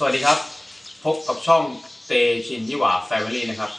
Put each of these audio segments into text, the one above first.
สวัสดีครับ พบกับช่องเตชินยี่หว่าแฟมิลี่นะครับ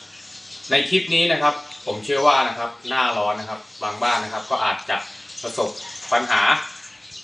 ในคลิปนี้นะครับ ผมเชื่อว่านะครับหน้าร้อนนะครับ บางบ้านนะครับ ก็อาจจะประสบปัญหา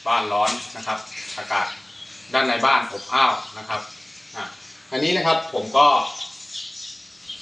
บ้านร้อนนะครับ อากาศด้านในบ้านอบอ้าวนะครับอะอันนี้นะครับผมก็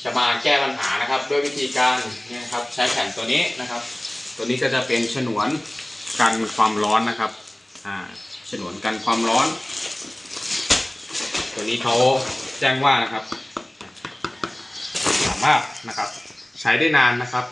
จะมาแก้ปัญหานะครับ ด้วยวิธีการนี่นะครับ ใช้แผ่นตัวนี้นะครับ ตัวนี้ก็จะเป็นฉนวนกันความร้อนนะครับอ่าฉนวนกันความร้อน ตัวนี้เขาแจ้งว่านะครับ สามารถนะครับ ใช้ได้นานนะครับ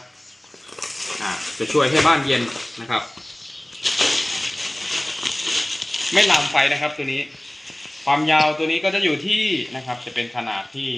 อ่าจะช่วยให้บ้านเย็นนะครับ ไม่ลามไฟนะครับตัวนี้ ความยาวตัวนี้ก็จะอยู่ที่นะครับ จะเป็นขนาดที่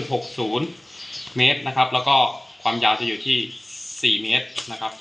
0.60 เมตรนะครับ แล้วก็ความยาวจะอยู่ที่ 4 เมตรนะครับ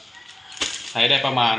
ใช้ได้ประมาณ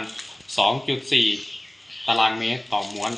2.4 ตารางเมตรต่อม้วน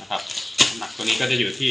นะครับน้ำหนักตัวนี้ก็จะอยู่ที่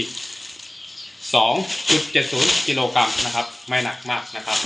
2.70กิโลกรัมนะครับ ไม่หนักมากนะครับ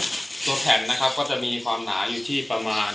ตัวแผ่นนะครับก็จะมีความหนาอยู่ที่ประมาณ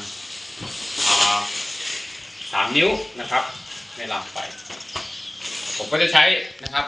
อ่า3นิ้วนะครับไม่ลามไป ผมก็จะใช้นะครับ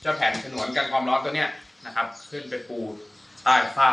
เจ้าแผ่นฉนวนกันความร้อนตัวเนี้ยนะครับ ขึ้นไปปูใต้ฝ้า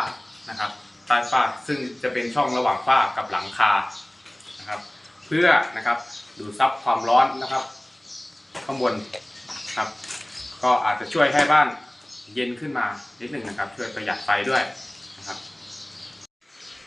นะครับ ใต้ฝ้าซึ่งจะเป็นช่องระหว่างฝ้ากับหลังคานะครับ เพื่อนะครับดูดซับความร้อนนะครับ ข้างบนครับ ก็อาจจะช่วยให้บ้านเย็นขึ้นมานิดหนึ่งนะครับ ช่วยประหยัดไฟด้วยนะครับ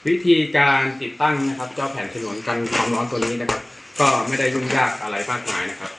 วิธีการติดตั้งนะครับ เจ้าแผ่นฉนวนกันความร้อนตัวนี้นะครับ ก็ไม่ได้ยุ่งยากอะไรมากมายนะครับ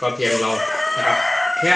ก็เพียงเรานะครับแค่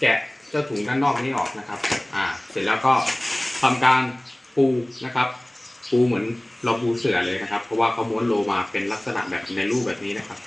แกะเจ้าถุงด้านนอกนี้ออกนะครับ อ่า เสร็จแล้วก็ทำการปูนะครับ ปูเหมือนเราปูเสือเลยนะครับ เพราะว่าเขาม้วนโลมาเป็นลักษณะแบบในรูปแบบนี้นะครับ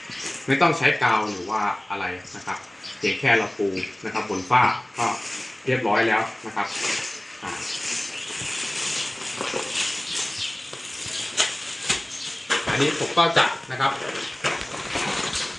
ไม่ต้องใช้กาวหรือว่าอะไรนะครับเพียงแค่เราปูนะครับ บนฝ้าก็เรียบร้อยแล้วนะครับอันนี้ผมก็จะนะครับ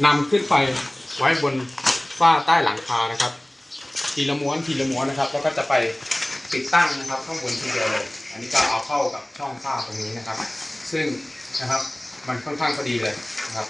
นำขึ้นไปไว้บนฝ้าใต้หลังคานะครับ ทีละม้วนทีละม้วนนะครับ แล้วก็จะไปติดตั้งนะครับ ข้างบนทีเดียวเลย นนี้ก็เอาเข้ากับช่องฝ้าตรงนี้นะครับ ซึ่งนะครับมันค่อนข้างพอดีเลยนะครับ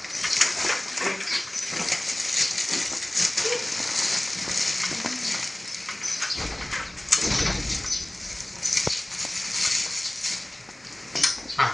อะ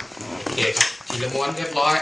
โอเคครับทีละม้วนเรียบร้อย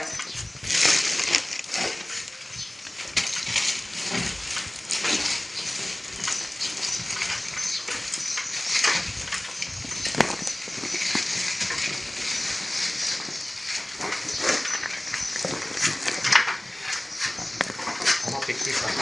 เอามาปิดคลิปก่อน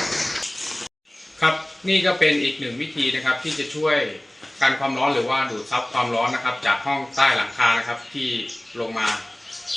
ครับนี่ก็เป็นอีกหนึ่งวิธีนะครับที่จะช่วยกันความร้อนหรือว่าดูดซับความร้อนนะครับ จากห้องใต้หลังคานะครับที่ลงมา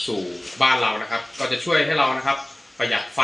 สู่บ้านเรานะครับ ก็จะช่วยให้เรานะครับ ประหยัดไฟ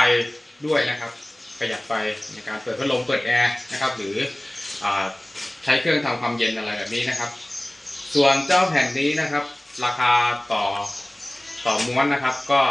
ด้วยนะครับ ประหยัดไฟในการเปิดพัดลมเปิดแอร์นะครับ หรืออใช้เครื่องทำความเย็นอะไรแบบนี้นะครับ ส่วนเจ้าแผ่นนี้นะครับ ราคาต่อต่อม้วนนะครับ ก็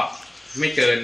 ไม่เกิน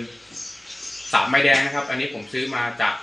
สามใบแดงนะครับ อันนี้ผมซื้อมาจาก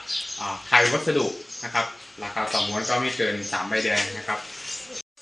ไทยวัสดุนะครับ ราคาต่อม้วนก็ไม่เกินสามใบแดงนะครับ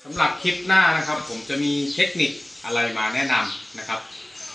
สำหรับคลิปหน้านะครับ ผมจะมีเทคนิคอะไรมาแนะนำนะครับ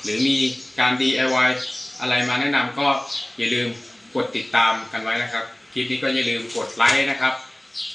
หรือมีการ DIY อะไรมาแนะนำก็อย่าลืมกดติดตามกันไว้นะครับ คลิปนี้ก็อย่าลืมกดไลค์นะครับ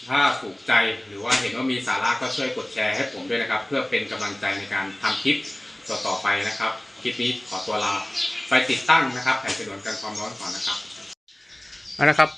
ถ้าถูกใจหรือว่าเห็นว่ามีสาระก็ช่วยกดแชร์ให้ผมด้วยนะครับ เพื่อเป็นกำลังใจในการทำคลิปต่อๆไปนะครับ คลิปนี้ขอตัวลาไปติดตั้งนะครับแผ่นฉนวนกันความร้อนก่อนนะครับเอาละครับ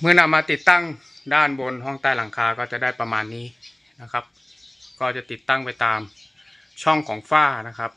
เมื่อนำมาติดตั้งด้านบนห้องใต้หลังคาก็จะได้ประมาณนี้นะครับ ก็จะติดตั้งไปตามช่องของฝ้านะครับ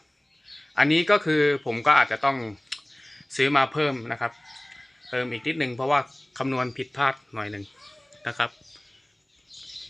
อันนี้ก็คือผมก็อาจจะต้องซื้อมาเพิ่มนะครับ เพิ่มอีกนิดนึงเพราะว่าคำนวณผิดพลาดหน่อยหนึ่งนะครับ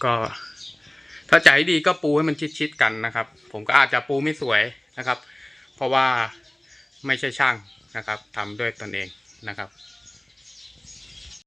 ก็ถ้าใจดีก็ปูให้มันชิดๆกันนะครับ ผมก็อาจจะปูไม่สวยนะครับ เพราะว่าไม่ใช่ช่างนะครับทำด้วยตนเองนะครับ